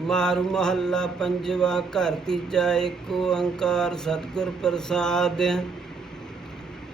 ਮਾਰੂ ਮਹੱਲਾ ਪੰਜਵਾ, ਘਰ ਤੀਜਾ ਏਕ ਓੰਕਾਰ ਸਤਿਗੁਰ ਪ੍ਰਸਾਦ।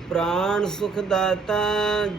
ਪ੍ਰਾਣ ਸੁਖ ਦਾਤਾ,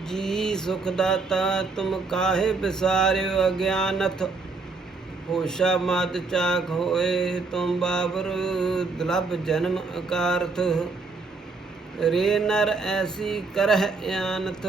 ਜੀ ਸੁਖ ਦਾਤਾ, ਤੁਮ ਕਾਹੇ ਬਿਸਾਰਿਓ ਅਗਿਆਨਥ। ਹੋਸ਼ਾ ਮਦ ਚਾਕ ਹੋਏ ਤੁਮ ਬਾਬਰ, ਦੁਲਭ ਜਨਮ ਅਕਾਰਥ। ਰੇ ਨਰ ਐਸੀ ਕਰਹਿ ਆਨਤ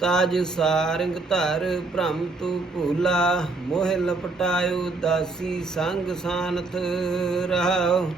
ਤਾਜ ਸਾਰੰਗ ਧਰ ਭ੍ਰਮ ਤੂ ਭੂਲਾ, ਮੋਹ ਲਪਟਾਇਓ ਦਾਸੀ ਸੰਗ ਸਾਨਥ ਰਹਾਉ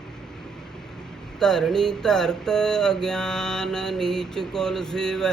ਧਰਣੀ ਧਰਤ ਅਗਿਆਨ, ਨੀਚ ਕੁਲ ਸਿਵਹਿ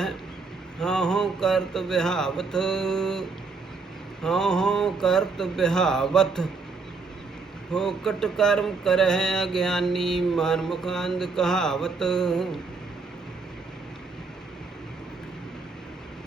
ਹਾਂ ਕਰਤ ਵਿਹਾਵਤ ਹਾਂ ਕਰਤ ਵਿਹਾਵਤ ਫੋਕਟ ਕਰਮ ਕਰਹਿ ਅਗਿਆਨੀ, ਮਨ ਮੁਖੰਦ ਕਹਾਵਤ।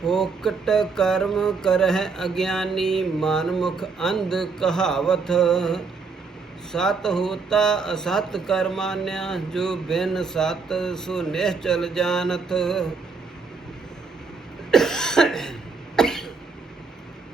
ਫੋਕਟ ਕਰਮ ਕਰਹਿ ਅਗਿਆਨੀ ਮਨ ਮੁਖ ਅੰਧ ਕਹਾਵਤ। ਸਤ ਹੋਤਾ ਅਸਤ ਕਰਮਾਨਿਆ, ਜੋ ਬਿਨ ਸਤ ਸੋ ਨਿਹਚਲ ਜਾਣਤ।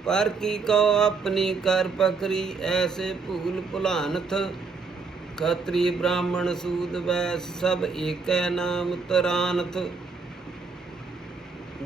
ਪਰ ਕੀ ਕਉ ਆਪਣੀ ਕਰ ਪਕਰੀ, ਐਸੇ ਭੂਲ ਭੁਲਾਨਥ। ਖਤਰੀ ਬ੍ਰਾਹਮਣ ਸੂਦ ਵੈਸ ਸਭ ਏਕੈ ਨਾਮ ਤਰਾਨਥ।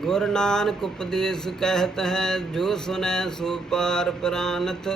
ਗੁਰ ਨਾਨਕ ਉਪਦੇਸ਼ ਕਹਿਤ ਹੈ, ਜੋ ਸੁਨੈ ਸੋ ਪਾਰ ਪ੍ਰਾਨਥ।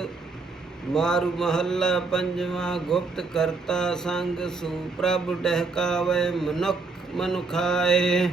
ਮਾਰੂ ਮਹੱਲਾ ਪੰਜਵਾ, ਗੁਪਤ ਕਰਤਾ ਸੰਗ ਸੂ ਪ੍ਰਭ ਡਹਿਕਾਵੇ, ਮਨੁਖ ਮਨੁਖਾਏ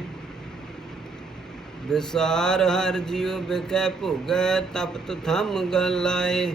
ਵਿਸਾਰ ਹਰ ਜਿਉ ਬਿਕੈ ਭੁਗੈ, ਤਪਤ ਥਮ ਗਲ ਲਾਏ।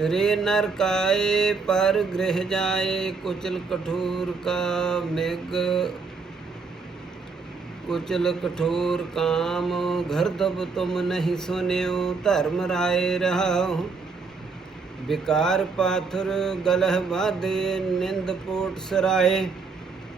ਰੇ ਨਰ ਕਾਏ, ਪਰ ਗ੍ਰਹਿ ਜਾਏ, ਕੁਚਲ ਕਠੂਰ ਕਾ ਮਿਗ ਕੁਚਲ ਕਠੋਰ ਕਾਮ ਘਰਦਬ ਤੁਮ ਨਹੀਂ ਸੁਨਿਓ, ਧਰਮ ਰਾਏ ਰਹਾਉ। ਵਿਕਾਰ ਪਾਥੁਰ ਗਲਹ ਬਾਦੇ ਨਿੰਦ ਪੋਟ ਸਰਾਏ।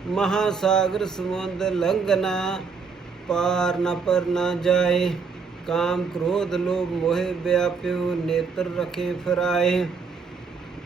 ਮਹਾ ਸਾਗਰ ਸਮੁੰਦ ਲੰਘਨਾ ਪਾਰ ਨ ਪਰ ਨ ਜਾਏ। ਕਾਮ ਕ੍ਰੋਧ ਲੋਭ ਮੋਹਿ ਵਿਆਪਿਓ, ਨੇਤਰ ਰਖੇ ਫਰਾਏ।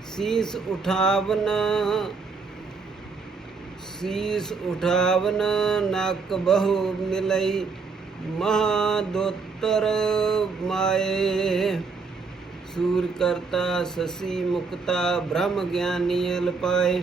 ਸੀਸ ਉਠਾਵਨ ਸੀਸ ਉਠਾਵਨ ਨਕ ਬਹੁ ਮਿਲਈ ਮਹਾ ਦੋਤਰ ਮਾਏ। ਸੂਰ ਕਰਤਾ ਸਸੀ ਮੁਕਤਾ, ਬ੍ਰਹਮ ਗਿਆਨੀ ਅਲਪਾਏ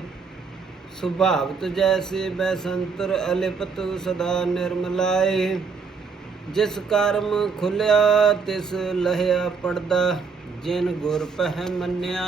ਸੁਭਾਵਤ ਜੈਸੇ ਬੈਸੰਤਰ ਅਲਿਪਤ ਸਦਾ ਨਿਰਮਲਾਏ ਜਿਸ ਕਰਮ ਖੁੱਲਿਆ, ਤਿਸ ਲਹਿਆ ਪੜਦਾ। ਜਿਨ ਗੁਰ ਪਹਿ ਮੰਨਿਆ,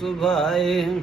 ਸੁਭਾਏ।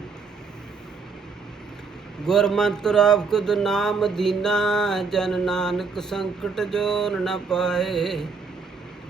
ਗੁਰਮੰਤ ਮੰਤਰ ਕੁਦ ਨਾਮ ਦੀਨਾ, ਜਨ ਨਾਨਕ ਸੰਕਟ ਜੋਨ ਨ ਪਾਏ।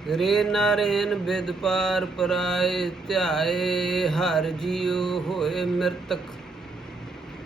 ਰੇ ਨਾਰੇਨ ਬਿਦ ਪਾਰ ਪਰਾਏ, ਧਿਆਏ ਹਰ ਜੀਉ ਹੋਏ ਮਿਰਤਕ।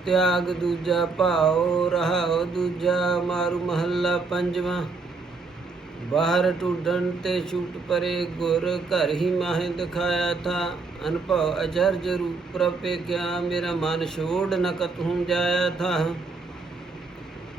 ਤਿਆਗ ਦੂਜਾ ਭਾਉ, ਰਹਾਉ ਦੂਜਾ ਮਾਰੂ ਮਹੱਲਾ ਪੰਜਵਾਂ। ਬਾਹਰ ਟੁੱਡਣ ਤੇ ਛੂਟ ਪਰੇ ਗੁਰ ਘਰ ਹੀ ਮਾਹੇ ਦਿਖਾਇਆ ਥਾ। ਅਨਭਵ ਅਜਰਜ ਰੂਪ ਪ੍ਰਪੇ ਕਿਆ ਮੇਰਾ ਮਨ ਛੋੜ ਨ ਕਤਹੂੰ ਜਾਇਆ ਥਾ।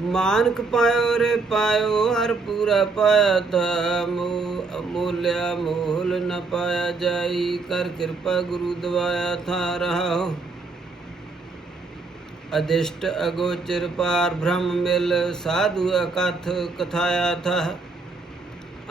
ਮਾਨਕ ਪਾਇਓ ਰੇ ਪਾਇਓ, ਹਰ ਪੂਰਾ ਪਾਇਆ ਤਾ ਮੋ ਅਮੋਲਿਆ ਮੋਲ ਨ ਪਾਇਆ ਜਾਈ, ਕਰ ਕਿਰਪਾ ਗੁਰੂ ਦਵਾਇਆ ਥਾ ਰਹਾਓ ਅਦਿਸ਼ਟ ਅਗੋਚਰ ਪਾਰ ਬ੍ਰਹਮ ਮਿਲ, ਸਾਧੂ ਅਕਥ ਕਥਾਇਆ ਥਾ।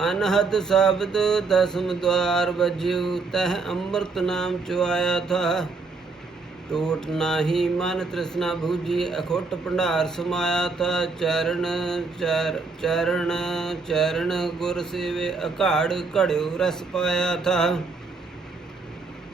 ਅਨਹਦ ਸ਼ਬਦ ਦਸਮ ਦਵਾਰ ਵਜਿਉ ਤਹ ਅੰਮ੍ਰਿਤ ਨਾਮ ਚੁਆਇਆ ਥਾ। ਟੋਟ ਨਾਹੀ ਮਨ ਤ੍ਰਿਸ਼ਨਾ ਭੂਜੀ, ਅਖੋਟ ਭੰਡਾਰ ਸਮਾਇਆ ਥਾ। ਚਰਨ, ਚਰ, ਚਰਨ ਚਰਨ ਗੁਰ ਸੇਵੇ, ਅਘਾੜ ਘੜਿਓ ਰਸ ਪਾਇਆ ਥਾ।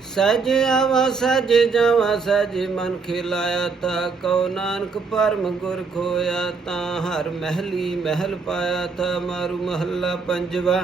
ਸਜ ਆਵਾ, ਸਜ ਜਾਵਾ, ਸਜ ਮਨ ਖਿਲਾਇਆ ਤਾ, ਕਉ ਨਾਨਕ ਪਰਮ ਗੁਰ ਖੋਇਆ ਤਾਂ, ਹਰ ਮਹਿਲੀ ਮਹਿਲ ਪਾਇਆ ਤਾ, ਮਾਰੂ ਮਹੱਲਾ ਪੰਜਵਾ।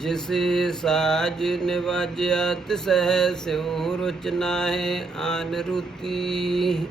ਜਿਸੇ ਸਾਜ ਨਿਵਾਜਿਆ ਤਿਸਹਿ, ਸਿਉ ਰੁਚ ਨਾਹੇ, ਆਨ ਰੁਤੀ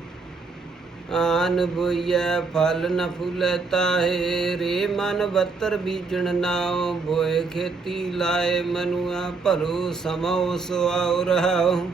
ਆਨ ਬੋਈਐ, ਫਲ ਨ ਫੁਲੈ ਤਾਹੇ। ਰੇ ਮਨ ਬੱਤਰ ਬੀਜਣ ਨਾਉ, ਬੋਏ ਖੇਤੀ ਲਾਏ, ਮਨੁਆ ਭਲੋ ਸਮਉ, ਸੁਆਉ ਰਹਾਉ।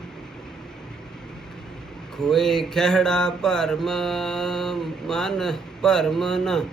ਖੋਏ ਖਹਿੜਾ ਭਰਮ, ਮਨ ਭਰਮ ਨ।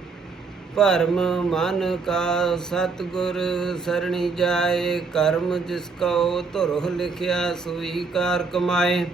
ਭਰਮ ਮਨ ਕਾ ਸਤਗੁਰ ਸਰਣੀ ਜਾਏ, ਕਰਮ ਜਿਸ ਕਉ ਧੁਰੁ ਲਿਖਿਆ, ਸੋਈ ਕਾਰ ਕਮਾਏ।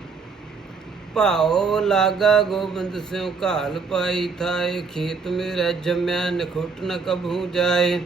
ਭਾਉ ਲਾਗਾ ਗੋਬਿੰਦ ਸਿਉ ਘਾਲ ਪਾਈ ਥਾਏ, ਖੇਤ ਮੇਰਾ ਜੰਮਿਆ ਨਖੁੱਟ ਨ ਕਬਹੂ ਜਾਏ।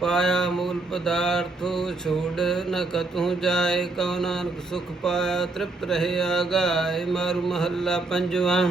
ਪਾਇਆ ਮੂਲ ਪਦਾਰਥ ਛੋੜ ਨ ਕਤੂ ਜਾਏ, ਕਉ ਨਾਨਕ ਸੁਖ ਪਾਇਆ ਤ੍ਰਿਪਤ ਰਹੇ ਆਗਾਏ, ਮਾਰੂ ਮਹੱਲਾ ਪੰਜਵਾਂ।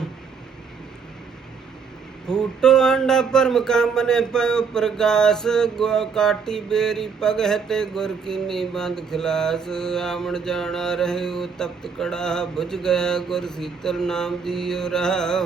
ਫੂਟੋ ਅੰਡਾ ਪਰਮ ਕਾਮਨੇ ਪਇਓ ਪ੍ਰਗਾਸ ਗੁਆ ਕਾਟੀ ਬੇਰੀ ਪਗਹਿ ਤੇ ਗੁਰ ਕੀਨੀ ਬੰਦ ਖਲਾਸ। ਆਮਣ ਜਾਣਾ ਰਹਿਓ ਤਪਤ ਕੜਾ, ਬੁਝ ਗਿਆ ਗੁਰ ਸੀਤਲ ਨਾਮ ਜੀਉ ਰਹਾ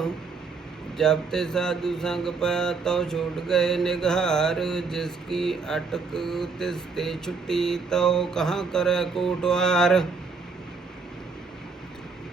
ਜਬ ਤੇ ਸਾਧੂ ਸੰਗ ਪਾਇਆ ਤਉ ਛੋਟ ਗਏ ਨਿਗਹਾਰ ਜਿਸ ਕੀ ਅਟਕ ਤਿਸ ਤੇ ਛੁੱਟੀ ਤਉ ਕਹਾਂ ਕਰੈ ਕੋਟਵਾਰ।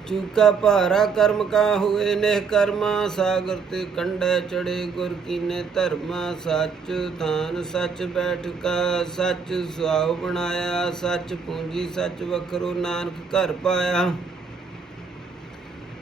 ਚੂਕਾ ਭਾਰਾ ਕਰਮ ਕਾ ਹੋਏ ਨਿਹ ਕਰਮਾ, ਸਾਗਰ ਤੇ ਕੰਡੈ ਚੜੇ ਗੁਰ ਕੀਨੇ ਧਰਮਾ, ਸੱਚ ਧਾਨ ਸੱਚ ਬੈਠਕਾ ਸੱਚ ਸੁਆਉ ਬਣਾਇਆ, ਸੱਚ ਪੂੰਜੀ, ਸੱਚ ਵਖਰੋ ਨਾਨਕ ਘਰ ਪਾਇਆ।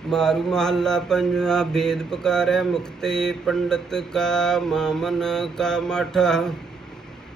ਮਾਰੂ ਮਹੱਲਾ ਪੰਜਵਾ, ਭੇਦ ਪਕਾਰੈ ਮੁਕਤੇ ਪੰਡਤ ਕਾ ਮਾਮਨ ਕਾ ਮਾਠਾ।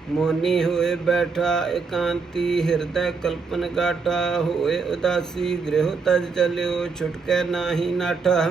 ਮੋਨੀ ਹੋਏ ਬੈਠਾ, ਇਕਾਂਤੀ ਹਿਰਦੈ ਕਲਪਨ ਗਾਠਾ, ਹੋਏ ਉਦਾਸੀ ਗ੍ਰਹਿ ਤਜ ਚਲਿਓ, ਛੁਟਕੈ ਨਾਹੀ ਨਾਠਾ।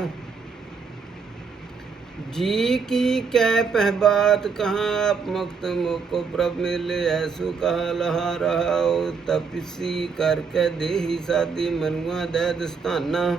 ਜੀ ਕੀ ਕਹਿ ਪਹਿ ਬਾਤ ਕਹਾਂ, ਆਪ ਮੁਕਤ ਮੋਕੋ ਪ੍ਰਭ ਮਿਲੇ, ਐਸੋ ਕਹਾ ਲਹਾ ਰਹਾਉ ਤਪਸੀ ਕਰਕੇ ਦੇਹੀ ਸਾਦੀ, ਮਨੁਆ ਦੈ ਦਸਤਾਨਾ।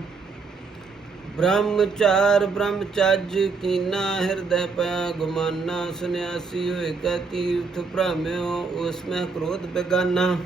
ਬ੍ਰਹਮਚਾਰ ਬ੍ਰਹਮਚਜ ਕੀਨਾ ਹਿਰਦੈ ਪਿਆ ਗੁਮਾਨਾ, ਸੁਨਿਆਸੀ ਹੋਏ ਕਾ ਤੀਰਥ ਭ੍ਰਮਿਓ, ਉਸ ਮੈਂ ਕ੍ਰੋਧ ਬੇਗਾਨਾ।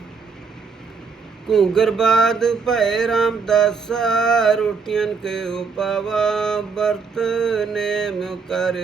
ਘੂਗਰ ਬਾਦ ਭੈ ਰਾਮਦਾਸਾ, ਰੋਟੀਆਂ ਕੇ ਉਪਾਵਾ ਬਰਤ ਨੇਮ ਕਰ,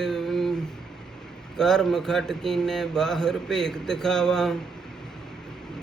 ਕਰਮ ਖਟ ਕੀਨੇ ਬਾਹਰ ਭੇਖ ਦਿਖਾਵਾ।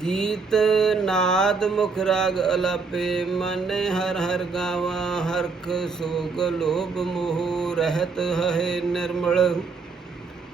ਗੀਤ ਨਾਦ ਮੁਖ ਰਾਗ ਅਲਾਪੇ, ਮਨ ਹਰ ਹਰ ਗਾਵਾ ਹਰਖ ਸੋਗ ਲੋਭ ਮੋਹ ਰਹਿਤ ਹੈ ਨਿਰਮਲ।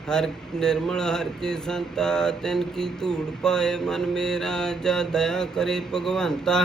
ਹਰ ਨਿਰਮਲ ਹਰ ਕੇ ਸੰਤਾ, ਤਿਨ ਕੀ ਧੂੜ ਪਾਏ ਮਨ ਮੇਰਾ ਜਾ ਦਇਆ ਕਰੇ ਭਗਵੰਤਾ।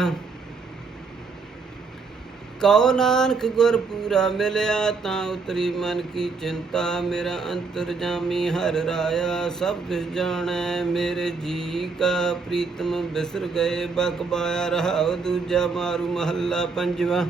ਕਉ ਨਾਨਕ ਗੁਰ ਪੂਰਾ ਮਿਲਿਆ, ਤਾਂ ਉਤਰੀ ਮਨ ਕੀ ਚਿੰਤਾ। ਮੇਰਾ ਅੰਤਰ ਜਾਮੀ ਹਰ ਰਾਇਆ, ਸਭ ਕਿਛ ਜਾਣੈ। ਮੇਰੇ ਜੀ ਕਾ ਪ੍ਰੀਤਮ ਬਿਸਰ ਗਏ, ਬਕ ਬਾਇਆ ਰਹਾਉ ਦੂਜਾ ਮਾਰੂ ਮਹੱਲਾ ਪੰਜਵਾ।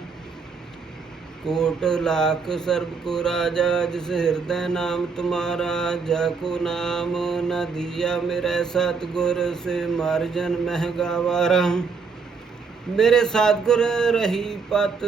ਕੋਟ ਲਾਖ ਸਰਬ ਕੋ ਰਾਜਾ, ਜਿਸ ਹਿਰਦੈ ਨਾਮ ਤੁਮਾਰਾ, ਜਾ ਕੋ ਨਾਮ ਨਾ ਦੀਆ, ਮੇਰੇ ਸਤਿਗੁਰ, ਸੇ ਮਰ ਜਨ ਮਹਿ ਗਾਵਾਰਾ। ਮੇਰੇ ਸਤਿਗੁਰ ਰਹੀ ਪਤ,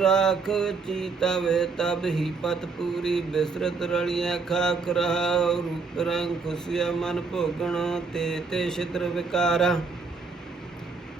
ਰਾਖ ਚੀਤਵੇ ਤਬ ਹੀ ਪਤ ਪੂਰੀ ਬਿਸਰਤ ਰਲੀਆਂ ਖਾਕ ਰਹਾ ਰੂਪ ਰੰਗ ਖੁਸ਼ੀਆ ਮਨ ਭੋਗਣ ਤੇ ਤੇ ਛਿਦਰ ਵਿਕਾਰਾ।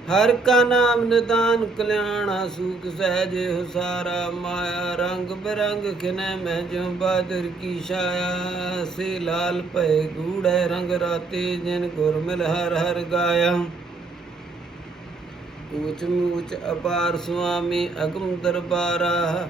ਹਰ ਕਾ ਨਾਮ ਨਿਦਾਨ ਕਲਿਆਣਾ ਸੂਖ ਸਹਿਜੇ ਹੁਸਾਰਾ ਮਾਇਆ, ਰੰਗ ਬਿਰੰਗ ਖਿਨੈ ਮਹਿ ਜਿਉ ਬਾਦਰ ਕੀ ਛਾਇਆ। ਸੇ ਲਾਲ ਭੈ ਗੂੜੈ ਰੰਗ ਰਾਤੇ ਜਿਨ ਗੁਰ ਮਿਲ ਹਰ ਹਰ ਗਾਇਆ। ਊਚ ਮੂਚ ਅਪਾਰ ਸੁਆਮੀ ਅਗਮ ਦਰਬਾਰਾ।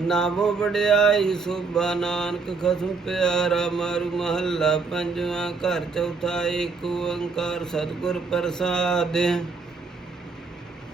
ਨਾਮੋ ਵਡਿਆਈ ਸੋਭਾ ਨਾਨਕ ਖਸਮ ਪਿਆਰਾ, ਮਾਰੂ ਮਹੱਲਾ, ਪੰਜਵਾਂ ਘਰ, ਚੌਥਾ ਏਕ ਓੰਕਾਰ, ਸਤਿਗੁਰ ਪ੍ਰਸਾਦ।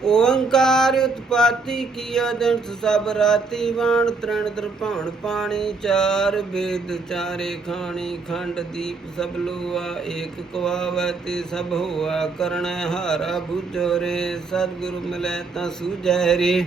ਓੰਕਾਰ ਉਤਪਾਤੀ ਕੀਆ ਦਿਨ ਸਭ ਰਾਤੀ ਬਾਣ ਤ੍ਰਣ ਦਰਪਾਣ ਪਾਣੀ ਚਾਰ ਬੇਦ ਚਾਰੇ ਖਾਣੀ ਖੰਡ ਦੀਪ ਸਭ ਲੋਆ ਏਕ ਕਵਾਵੈ ਤੇ ਸਭ ਹੋਆ ਕਰਣੈ ਹਾਰਾ ਬੁਝੋ ਰੇ ਸਤਿਗੁਰੂ ਮਿਲੈ ਤਾਂ ਸੂਝੈ ਰੇ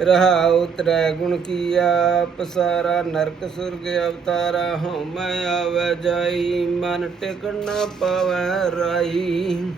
ਰਹਾਉ ਤ੍ਰੈ ਗੁਣ ਕੀਆ, ਪਸਾਰਾ ਨਰਕ ਸੁਰਗ ਅਵਤਾਰਾ ਹਉ ਮੈਂ ਆਵੈ ਜਾਈ, ਮਨ ਟਿਕਣ ਨਾ ਪਾਵੈ ਰਾਈ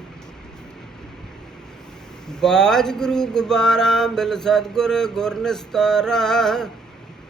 ਬਾਜ ਗੁਰੂ ਗੁਬਾਰਾ ਮਿਲ ਸਤਗੁਰ ਗੁਰ ਨਿਸਤਾਰਾ।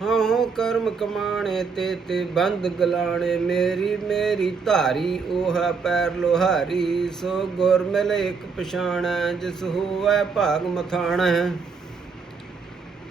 ਹਉ ਕਰਮ ਕਮਾਣੇ ਤੇ ਤੇ ਬੰਦ ਗਲਾਣੇ, ਮੇਰੀ ਮੇਰੀ ਧਾਰੀ ਓਹਾ ਪੈਰ ਲੋਹਾਰੀ। ਸੋ ਗੁਰ ਮਿਲ ਇੱਕ ਪਛਾਣੈ, ਜਿਸ ਹੋਵੈ ਭਾਗ ਮਥਾਣਾ।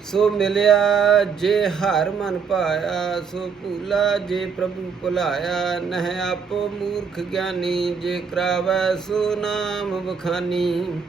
ਸੋ ਮਿਲਿਆ ਜੇ ਹਰ ਮਨ ਪਾਇਆ ਸੋ ਭੂਲਾ ਜੇ ਪ੍ਰਭੂ ਭੁਲਾਇਆ। ਨਹਿ ਆਪੋ ਮੂਰਖ ਗਿਆਨੀ, ਜੇ ਕਰਾਵੈ ਸੋ ਨਾਮ ਬਖਾਨੀ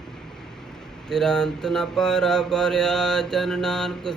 ਤੇਰਾ ਅੰਤ ਨ ਪਾਰਾ ਬਾਰਿਆ ਜਨ ਨਾਨਕ,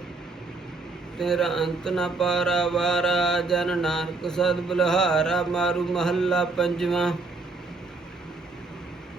ਤੇਰਾ ਅੰਤ ਨਾ ਪਾਰਾ ਵਾਰਾ ਜਨ ਨਾਨਕ, ਸਦ ਬਲਹਾਰਾ ਮਾਰੂ ਮਹੱਲਾ ਪੰਜਵਾਂ।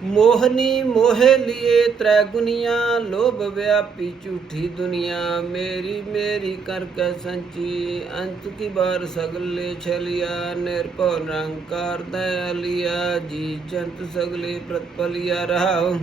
ਮੋਹਨੀ ਮੋਹੇ ਲਿਏ ਤ੍ਰੈ ਗੁਨੀਆਂ, ਲੋਭ ਵਿਆਪੀ ਝੂਠੀ ਦੁਨੀਆ। ਮੇਰੀ ਮੇਰੀ ਕਰ ਕੈ ਸੰਚੀ, ਅੰਤ ਕੀ ਬਾਰ ਸਗਲੇ ਛਲਿਆ। ਨਿਰਭਉ ਨਿਰੰਕਾਰ ਦਇਆਲਿਆ, ਜੀ ਜੰਤ ਸਗਲੇ ਪ੍ਰਤਪਲਿਆ ਰਹਾਉ।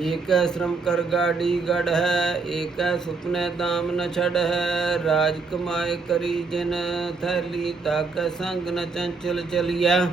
ਏਕੈ ਸ਼ਰਮ ਕਰ ਗਾੜੀ ਗੜ ਹੈ, ਏਕੈ ਸੁਪਨੇ ਦਾਮ ਨ ਛੜ ਹੈ, ਰਾਜ ਕਮਾਏ ਕਰੀ ਜਿਨ ਥੈਲੀ, ਤਾਕੈ ਸੰਗ ਨ ਚੰਚਲ ਚਲਿਆ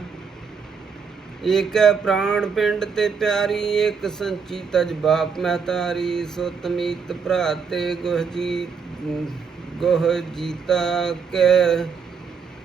ਏਕੈ ਪ੍ਰਾਣ ਪਿੰਡ ਤੇ ਪਿਆਰੀ, ਏਕ ਸੰਚੀ ਤਜ ਬਾਪ ਮਹਤਾਰੀ ਸੋ ਭਰਾ ਤੇ ਗੁਹ ਜੀ, ਗੁਹ ਜੀਤਾ ਕੈ।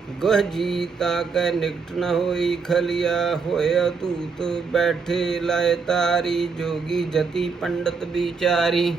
ਗੁਹ ਜੀਤਾ ਕੈ ਨਿਕਟ ਨ ਹੋਈ ਖਲਿਆ, ਹੋਇਆ ਅਤੂਤ ਬੈਠੇ ਲਾਇ ਤਾਰੀ, ਜੋਗੀ ਜਤੀ ਪੰਡਤ ਵਿਚਾਰੀ।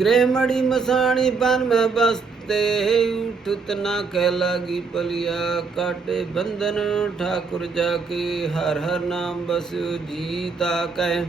ਗ੍ਰਹਿ ਮੜੀ ਮਸਾਣੀ ਬਨ ਮੈਂ ਬਸਤੇ, ਉਠਤ ਨਾ ਕਹਿ ਲਾਗੀ ਪਲਿਆ। ਕਾਟੇ ਬੰਧਨ ਠਾਕੁਰ ਜਾ ਕੇ, ਹਰ ਹਰ ਨਾਮ ਬਸਿਓ ਜੀਤਾ ਕੈ।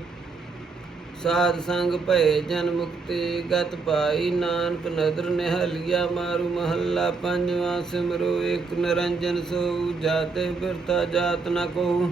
ਸਾਧ ਸੰਗ ਭਏ ਜਨ ਮੁਕਤੀ, ਗਤ ਪਾਈ ਨਾਨਕ ਨਦਰ ਨਿਹਲਿਆ ਮਾਰੂ ਮਹੱਲਾ, ਪੰਜਵਾਂ ਸਿਮਰੋ, ਇਕ ਨਿਰੰਜਨ ਸੋ ਜਾਤੇ ਬਿਰਤਾ ਜਾਤ ਨ ਕੋ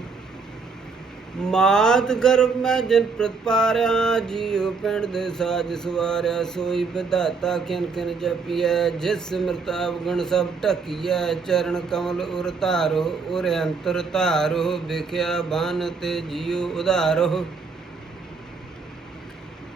ਮਾਤ ਗਰਭ ਮੈਂ ਜਨ ਪ੍ਰਤਪਾਰਿਆ ਜੀਉ ਪਿੰਡ ਦੇ ਸਾਜ ਸਵਾਰਿਆ, ਸੋਈ ਵਿਧਾਤਾ ਕਿਨ ਕਿਨ ਜਪੀਐ, ਜਿਸ ਸਿਮਰਤਾਵ ਗੁਣ ਸਭ ਢਕੀਐ, ਚਰਨ ਕਮਲ ਉਰ ਧਾਰੋ, ਉਰ ਅੰਤਰ ਧਾਰੋ, ਵਿਖਿਆ ਬਨ ਤੇ ਜੀਉ ਉਧਾਰੋ।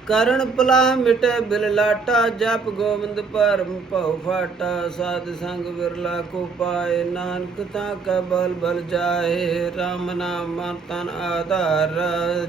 ਕਰਨ ਪਲਾ ਮਿਟੇ ਬਿਲ ਲਾਟਾ, ਜਪ ਗੋਬਿੰਦ ਭਰਮ ਭਉ ਫਾਟਾ, ਸਾਧ ਸੰਗ ਵਿਰਲਾ ਕੋ ਪਾਏ, ਨਾਨਕ ਤਾਂ ਕੈ ਬਲ ਬਲ ਜਾਏ RAM ਨਾਮ ਮਨ ਤਨ ਆਧਾਰ,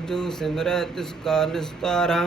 ਜੋ ਸਿਮਰੈ ਤਿਸ ਕਾ ਨਿਸਤਾਰਾ।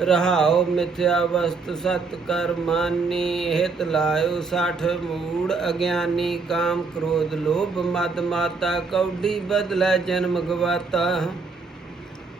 ਰਹਾਉ ਮਿਥਿਆ ਵਸਤ, ਸਤ ਕਰ ਮਾਨੀ, ਹਿਤ ਲਾਇਓ ਸਾਠ ਮੂੜ, ਅਗਿਆਨੀ ਕਾਮ ਕ੍ਰੋਧ ਲੋਭ, ਮਦ ਮਾਤਾ, ਕੌਡੀ ਬਦਲੇ ਜਨਮ ਗਵਾਤਾ।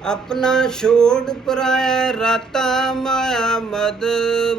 ਆਪਣਾ ਛੋੜ ਪਰਾਇ ਰਾਤਾ ਮਾਇਆ ਮਦ,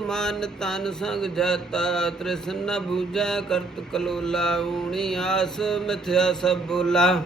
ਮਨ ਤਨ ਸੰਗ ਜਾਤਾ, ਤ੍ਰਿਸ਼ਨ ਬੂਝੈ ਕਰਤ ਕਲੋਲਾ, ਊਣੀ ਆਸ ਮਿਥਿਆ ਸਭ ਬੋਲਾ।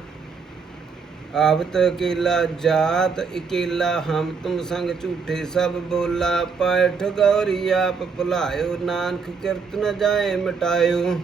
ਆਵਤ ਅਕੇਲਾ ਜਾਤ, ਇਕੇਲਾ ਹਮ, ਤੁਮ ਸੰਗ ਝੂਠੇ ਸਭ ਬੋਲਾ। ਪਾਇ ਠਗੌਰੀ ਆਪ ਭੁਲਾਇਓ, ਨਾਨਕ ਕਿਰਤ ਨ ਜਾਏ ਮਿਟਾਇਓ।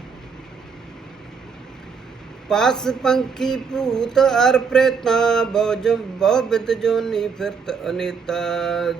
ਪਾਸ ਪੰਖੀ ਭੂਤ ਅਰ ਪ੍ਰੇਤਾ ਬਹੁ ਜਮ ਬਹੁ ਬਿਦ ਜੋਨੀ ਫਿਰਤ ਅਨੇਤਾ।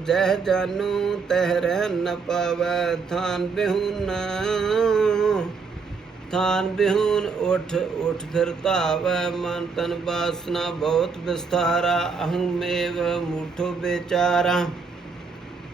ਜਹ ਜਾਨੂ ਤਹਿ ਰਹਿ ਨ ਪਾਵੈ, ਥਾਨ ਬਿਹੂਨ ਥਾਨ ਬਿਹੂਨ ਉਠ ਉਠ ਫਿਰ ਧਾਵੈ। ਮਨ ਤਨ ਬਾਸਨਾ ਬਹੁਤ ਵਿਸਥਾਰਾ ਅਹਮੇਵ ਮੂਠੋ ਬੇਚਾਰਾ।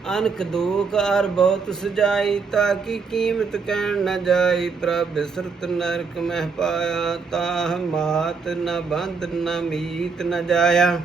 ਅਨਕ ਦੋਖ ਅਰ ਬਹੁਤ ਸਜਾਈ ਤਾਂ ਕੀ ਕੀਮਤ ਕਹਿਣ ਨਾ ਜਾਈ, ਪ੍ਰਭ ਬਿਸਰਤ ਨਰਕ ਮਹਿ ਪਾਇਆ, ਤਾਹ ਮਾਤ ਨ ਬੰਧ ਨ ਮੀਤ ਨ ਜਾਇਆ।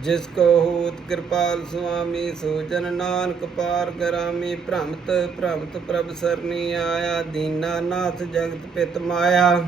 ਜਿਸ ਕੋ ਹੋਤ ਕਿਰਪਾਲ ਸੁਆਮੀ ਸੋ ਜਨ ਨਾਨਕ ਪਾਰ ਗਰਾਮੀ, ਭ੍ਰਮਤ ਭ੍ਰਮਤ ਪ੍ਰਭ ਸਰਨੀ ਆਇਆ, ਦੀਨਾ ਨਾਥ ਜਗਤ ਪਿਤ ਮਾਇਆ।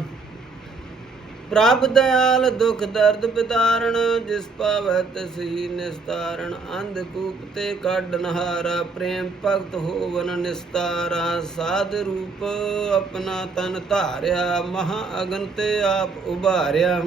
ਪ੍ਰਭ ਦਇਆਲ ਦੁਖ ਦਰਦ ਬਿਦਾਰਣ ਜਿਸ ਪਾਵੈ ਤਿਸਹੀ ਨਿਸਤਾਰਣ, ਅੰਧ ਕੂਪ ਤੇ ਕੱਢਨ ਹਾਰਾ ਪ੍ਰੇਮ ਭਗਤ ਹੋਵਨ ਨਿਸਤਾਰਾ, ਸਾਧ ਰੂਪ ਆਪਣਾ ਤਨ ਧਾਰਿਆ, ਮਹਾ ਅਗਨ ਤੇ ਆਪ ਉਭਾਰਿਆ।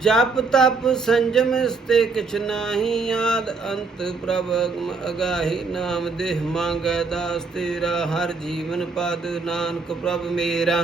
ਜਪ ਤਪ ਸੰਜਮ ਇਸਤੇ ਕਿਛ ਨਾਹੀ, ਆਦ ਅੰਤ ਪ੍ਰਭ ਅਗਮ ਅਗਾਹੀ, ਨਾਮ ਦੇਹ ਮੰਗੈ ਦਾਸ ਤੇਰਾ, ਹਰ ਜੀਵਨ ਪਦ ਨਾਨਕ ਪ੍ਰਭ ਮੇਰਾ।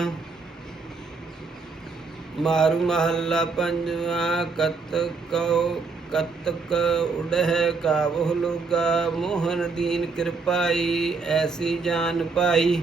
ਮਾਰੂ ਮਹੱਲਾ ਪੰਜਵਾ, ਕਤਕ ਕਉ, ਕਤਕ ਉਡਹਿ ਕਾਵਹੁ ਲੋਗਾ, ਮੋਹਨ ਦੀਨ ਕਿਰਪਾਈ, ਐਸੀ ਜਾਨ ਪਾਈ।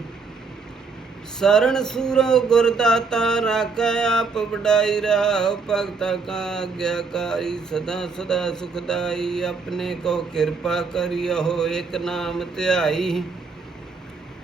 ਸਰਣ ਸੂਰੋ ਗੁਰ ਦਾਤਾ ਰਾਖੈ ਆਪ ਵਡਾਈ ਰਹਾਉ ਭਗਤਾ ਕਾ ਆਗਿਆਕਾਰੀ ਸਦਾ ਸਦਾ ਸੁਖਦਾਈ ਆਪਣੇ ਕੋ ਕਿਰਪਾ ਕਰਿਓ ਇਕ ਨਾਮ ਧਿਆਈ।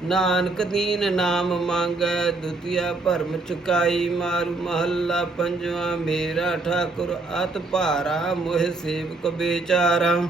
ਨਾਨਕ ਦੀਨ ਨਾਮ ਮੰਗੈ, ਦੁਤੀਆ ਭਰਮ ਚੁਕਾਈ ਮਾਰੂ ਮਹੱਲਾ ਪੰਜਵਾ, ਮੇਰਾ ਠਾਕੁਰ ਅਤ ਭਾਰਾ, ਮੋਹ ਸੇਵਕ ਬੇਚਾਰਾ।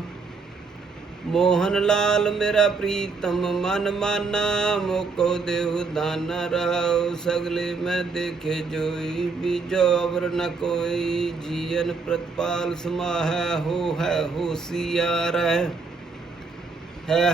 ਮੋਹਨ ਲਾਲ ਮੇਰਾ ਪ੍ਰੀਤਮ ਮਨ ਮਾਨਾ, ਮੋਕੋ ਦੇਹੁ ਦਾਨਾ ਰਹਾਉ, ਸਗਲੇ ਮੈਂ ਦੇਖੇ ਜੋਈ, ਬੀਜੋ ਅਵਰ ਨ ਕੋਈ ਜੀਵਨ ਪ੍ਰਤਪਾਲ ਸਮਾਹੈ, ਹੋ ਹੈ ਹੋਸੀਆਰ ਹੈ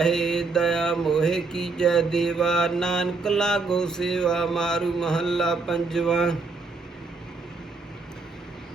ਹੈ ਦਇਆ ਮੋਹਿ ਕੀਜੈ ਦੇਵਾ, ਨਾਨਕ ਲਾਗੋ ਸੇਵਾ, ਮਾਰੂ ਮਹੱਲਾ ਪੰਜਵਾ।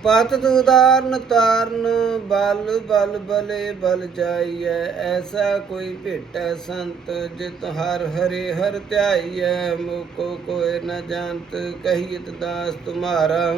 ਪਤ ਉਦਾਰਨ ਤਾਰਨ, ਬਲ ਬਲ, ਬਲੇ, ਬਲ ਜਾਈਐ ਐਸਾ ਕੋਈ ਭੇਟੈ ਸੰਤ, ਜਿਤ ਹਰ ਹਰੇ ਹਰ ਧਿਆਈਐ, ਮੋਕੋ ਕੋਇ ਨ ਜਾਣਤ, ਕਹੀਤ ਦਾਸ ਤੁਮਾਰਾ।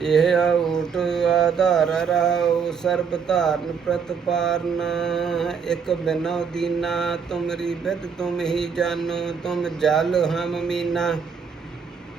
ਇਹ ਊਟ ਆਧਾਰ ਰਾਉ ਸਰਬ ਧਾਰਨ ਪ੍ਰਤਪਾਰਨ। ਇਕ ਬਿਨੋ ਦੀਨਾ ਤੁਮਰੀ ਬਿਦ ਤੁਮ ਹੀ ਜਾਨੋ, ਤੁਮ ਜਲ ਹਮ ਮੀਨਾ।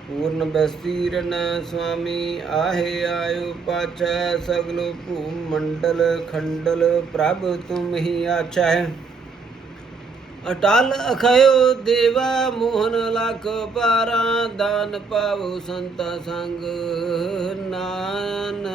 ਪੂਰਨ ਬਸੀਰਨ ਸੁਆਮੀ, ਆਹੇ ਆਇਓ ਪਾਛੈ, ਸਗਲੋ ਭੂ ਮੰਡਲ ਖੰਡਲ ਪ੍ਰਭ ਤੁਮ ਹੀ ਆਛੈ। ਅਟਲ ਅਖਇਓ ਦੇਵਾ ਮੋਹਨ ਲਖ ਪਾਰਾਂ ਦਾਨ ਪਾਵੋ ਸੰਤਾ ਸੰਗ। ਨਾਨ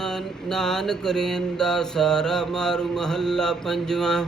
ਨਾਨਕ ਰੇਂਦਾ ਸਾਰਾ ਮਾਰੂ ਮਹੱਲਾ ਪੰਜਵਾਂ।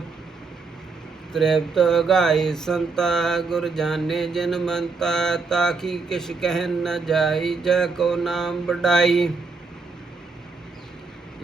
ਤ੍ਰਿਪਤ ਗਾਈ ਸੰਤਾ, ਗੁਰ ਜਾਣੇ ਜਨ ਮੰਤਾ ਤਾਕੀ ਕਿਛ ਕਹਿ ਨ ਜਾਈ, ਜੈ ਕੋ ਨਾਮ ਬੜਾਈ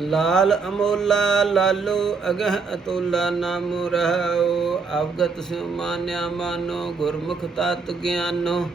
ਲਾਲ ਅਮੋਲਾ ਲਾਲੋ ਅਗਹ ਅਤੋਲਾ ਨਾਮ ਰਹਾਓ ਅਵਗਤ ਸਿ ਮਾਨਿਆ ਮਾਨੋ, ਗੁਰਮੁਖ ਤਤ ਗਿਆਨੋ।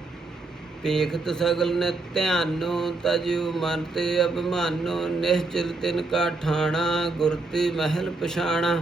ਪੇਖਤ ਸਗਲ ਨੇ ਧਿਆਨੋ, ਤਜਿਉ ਮਨ ਤੇ ਅਭਿਮਾਨੋ ਨਿਹਚਲ ਤਿਨ ਕਾ ਠਾਣਾ, ਗੁਰ ਤੇ ਮਹਿਲ ਪਛਾਣਾ।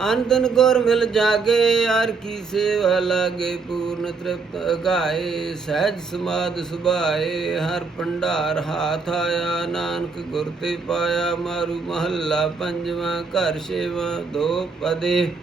ਅੰਦਨ ਗੁਰ ਮਿਲ ਜਾਗੇ, ਹਰ ਕੀ ਸੇਵਾ ਲਾਗੇ, ਪੂਰਨ ਤ੍ਰਿਪਤ ਗਾਏ ਸਹਿਜ ਸਮਾਦ ਸੁਭਾਏ, ਹਰ ਭੰਡਾਰ ਹਾਥ ਆਇਆ, ਨਾਨਕ ਗੁਰ ਤੇ ਪਾਇਆ, ਮਾਰੂ ਮਹੱਲਾ ਪੰਜਵਾਂ, ਘਰ ਛੇਵਾਂ, ਦੋ ਪਦੇ।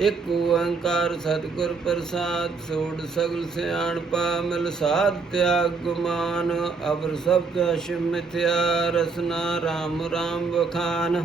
ਇਕ ਓੰਕਾਰ ਸਤਿਗੁਰ ਪ੍ਰਸਾਦ ਸੋੜ ਸਗਲ ਸਿਆਣਪਾ ਮਿਲ ਸਾਧ ਤਿਆਗ ਗੁਮਾਨ, ਅਬਰ ਸਭ ਕਾ ਮਿਥਿਆ, ਰਸਨਾ RAM RAM ਵਖਾਨ।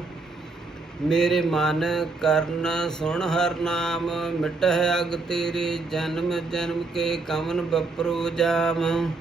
ਮੇਰੇ ਮਨ ਕਰਨ ਸੁਣ ਹਰ ਨਾਮ, ਮਿਟਹਿ ਅਗ ਤੇਰੇ ਜਨਮ ਜਨਮ ਕੇ ਕਮਨ ਬਪਰੋ ਜਾਮ।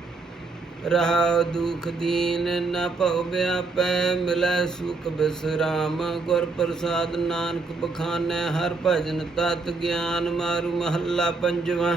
ਰਹਾ ਦੁਖ ਦੀਨ ਨ ਭਉ ਵਿਆਪੈ, ਮਿਲੈ ਸੁਖ ਬਿਸਰਾਮ। ਗੁਰ ਪ੍ਰਸਾਦ ਨਾਨਕ ਬਖਾਨੈ, ਹਰ ਭਜਨ ਤਤ ਗਿਆਨ ਮਾਰੂ ਮਹੱਲਾ ਪੰਜਵਾਂ।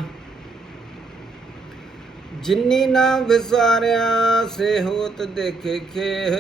ਜਿਨੀ ਨਾ ਵਿਸਾਰਿਆ ਸੇ ਹੋਤ ਦੇਖੇ ਖੇਹ।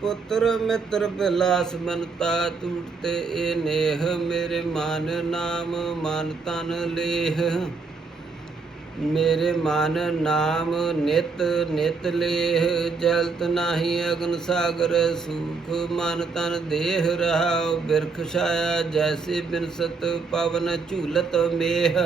ਪੁੱਤਰ ਮਿੱਤਰ ਬਿਲਾਸ ਮਨਤਾ ਟੂਟਤੇ ਏ ਨੇਹ। ਮੇਰੇ ਮਨ ਨਾਮ, ਮਨ ਤਨ ਲੇਹ। ਮੇਰੇ ਮਨ ਨਾਮ, ਨਿਤ ਨਿਤ ਲੇਹ। ਜਲਤ ਨਾਹੀ ਅਗਨ ਸਾਗਰ, ਸੂਖ ਮਨ ਤਨ ਦੇਹ। ਰਹਾਉ ਬਿਰਖ ਛਾਇਆ, ਜੈਸੇ ਬਿਨਸਤ ਪਵਨ ਝੂਲਤ ਮੇਹ।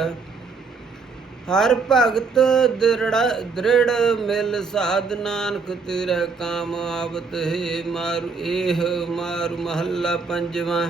ਹਰ ਭਗਤ ਦ੍ਰਿੜਾ, ਦ੍ਰਿੜ ਮਿਲ ਸਾਧ ਨਾਨਕ, ਤੇਰਾ ਕਾਮ ਆਵਤ ਹੈ ਮਾਰੂ ਇਹ ਮਾਰੂ ਮਹੱਲਾ ਪੰਜਵਾਂ।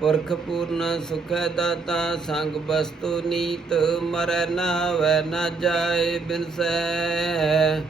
ਪੁਰਖ ਪੂਰਨ ਸੁਖੈ ਦਾਤਾ, ਸੰਗ ਬਸਤੋ ਨੀਤ, ਮਰੈ ਨਾ ਵੈ ਨਾ ਜਾਏ ਬਿਨਸੈ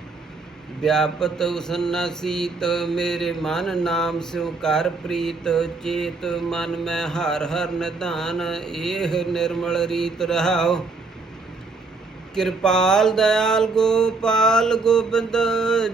ਵਿਆਪਤ ਉਸਨ ਸੀਤ, ਮੇਰੇ ਮਨ ਨਾਮ ਸਿਉ ਕਰ ਪ੍ਰੀਤ, ਚੇਤ ਮਨ ਮੈਂ ਹਰ ਹਰ ਨਿਧਾਨ ਇਹ ਨਿਰਮਲ ਰੀਤ ਰਹਾਓ ਕਿਰਪਾਲ ਦਇਆਲ ਗੋਪਾਲ ਗੋਬਿੰਦ,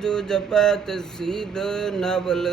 ਜੋ ਜਪੈ ਤੇ ਸੀਧ, ਨਵਲ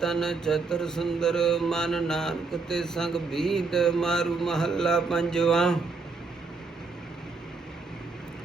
ਤਨ ਚਤਰ ਸੁੰਦਰ, ਮਨ ਨਾਨਕ ਤੇ ਸੰਗ ਬੀਦ, ਮਾਰੂ ਮਹੱਲਾ ਪੰਜਵਾ।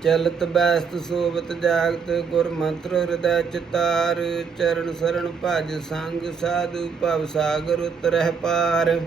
ਚਲਤ ਬੈਸਤ ਸੋਵਤ ਜਾਗਤ ਗੁਰ ਮੰਤਰ ਹਿਰਦੈ ਚਿਤਾਰ, ਚਰਨ ਸਰਣ ਭਜ ਸੰਗ ਸਾਧੂ ਭਵ ਸਾਗਰ ਉਤਰਹਿ ਪਾਰ।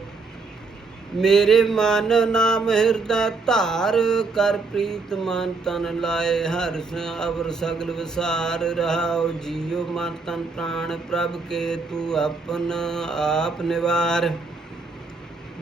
ਮੇਰੇ ਮਨ ਨਾਮ ਹਿਰਦਾ ਧਾਰ ਕਰ ਪ੍ਰੀਤ ਮਨ ਤਨ ਲਾਏ ਹਰਸ ਅਵਰ ਸਗਲ ਵਿਸਾਰ ਰਹਾਉ ਜੀਉ ਮਨ ਤਨ ਪ੍ਰਾਣ ਪ੍ਰਭ ਕੇ ਤੂੰ ਆਪਨ ਆਪ ਨਿਵਾਰ।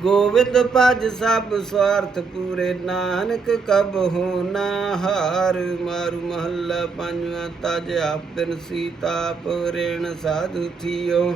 ਗੋਵਿੰਦ ਭਜ ਸਭ ਸਵਾਰਥ ਪੂਰੇ ਨਾਨਕ ਕਬ ਹੋ ਨਾ ਹਾਰ ਮਾਰੂ ਮਹੱਲਾ ਪੰਜਵਾਂ ਤਜ ਆਪਨ ਸੀਤਾਪ ਰੇਣ ਸਾਧੂ ਥੀਓ।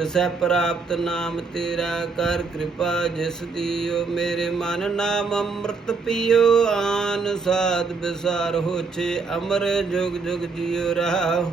ਸਹਿ ਪ੍ਰਾਪਤ ਨਾਮ ਤੇਰਾ ਕਰ ਕਿਰਪਾ ਜਿਸ ਦੀਓ। ਮੇਰੇ ਮਨ ਨਾਮ ਅੰਮ੍ਰਿਤ ਪੀਓ, ਆਨ ਸਾਧ ਬਿਸਾਰ ਹੋਛੇ, ਅਮਰ ਜੁਗ ਜੁਗ ਜੀਉ ਰਹਾ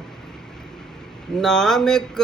ਨਾਮ ਇੱਕ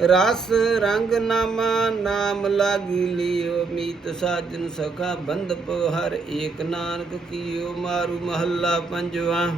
ਰਸ, ਰੰਗ ਨਾਮਾ, ਨਾਮ ਲਾਗੀ ਲਿਓ। ਮੀਤ ਸਾਜਨ ਸਖਾ ਬੰਧਪ, ਹਰ ਏਕ ਨਾਨਕ ਕੀਓ। ਮਾਰੂ ਮਹੱਲਾ ਪੰਜਵਾ।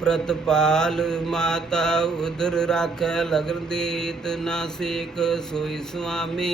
ਪ੍ਰਤਪਾਲ ਮਾਤਾ ਉਦਰ ਰਾਖੈ ਲਗਨ ਦੇਤ ਨਾ ਸੇਕ ਸੋਈ ਸੁਆਮੀ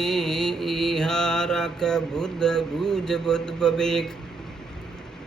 ਇਹਾ ਰਾਖੈ ਬੁੱਧ ਬੂਝ ਬੁੱਧ ਬਵੇਕ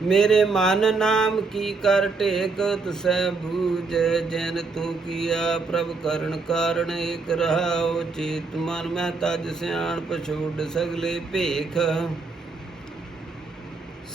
ਮੇਰੇ ਮਨ ਨਾਮ ਕੀ ਕਰ ਟੇਕ, ਤੁਸੈ ਬੂਝ ਜਨ ਤੂੰ ਕੀਆ, ਪ੍ਰਭ ਕਰਨ ਕਾਰਣ ਇਕ ਰਹਾਉ, ਚੇਤ ਮਨ ਮੈਂ ਤਜ ਸਿਆਣ ਪਛੋੜ ਸਗਲੇ ਭੇਖ।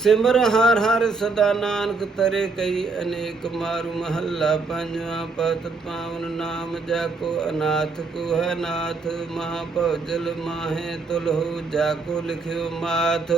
ਸਿਮਰ ਹਰ ਹਰ ਸਦਾ ਨਾਨਕ ਤਰੇ ਕਈ ਅਨੇਕ ਮਾਰੂ ਮਹੱਲਾ ਪੰਜਵਾ ਪਤ ਪਾਵਨ ਨਾਮ ਜਾਕੋ ਅਨਾਥ ਕੋ ਹੈ ਨਾਥ ਮਹਾ ਭਜਲ ਮਾਹੇ ਤੁਲਹੁ ਜਾ ਲਿਖਿਓ ਮਾਥ।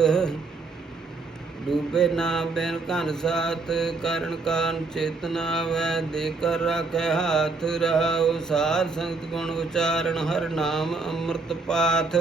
ਡੂਬੇ ਨਾ ਬੈਨ ਘਨ ਸਾਥ, ਕਰਨ ਕਾਨ ਚੇਤਨਾ ਵੈ ਦੇ ਕਰ ਰਾਖੈ ਹਾਥ, ਰਹਾਉ ਸਾਰ ਸੰਗਤ ਗੁਣ ਉਚਾਰਨ, ਹਰ ਨਾਮ ਅੰਮ੍ਰਿਤ ਪਾਥ।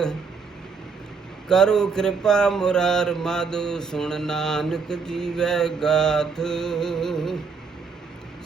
ਕਰੋ ਕਿਰਪਾ ਮੁਰਾਰ ਮਾਧੋ ਸੁਣ ਨਾਨਕ ਜੀਵੈ ਗਾਥ।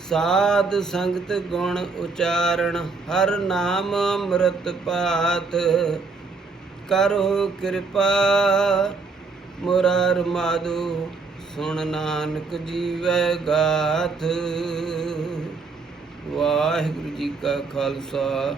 ਸਾਧ ਸੰਗਤ ਗੁਣ ਉਚਾਰਣ, ਹਰ ਨਾਮ ਅੰਮ੍ਰਿਤ ਪਾਤ। ਕਰੋ ਕਿਰਪਾ ਮੁਰਾਰ ਮਾਧੋ ਸੁਣ ਨਾਨਕ ਜੀਵੈ ਗਾਥ। ਵਾਹਿਗੁਰੂ ਜੀ ਕਾ ਖਾਲਸਾ,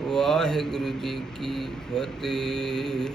ਵਾਹਿਗੁਰੂ ਜੀ ਕੀ ਫਤਿਹ।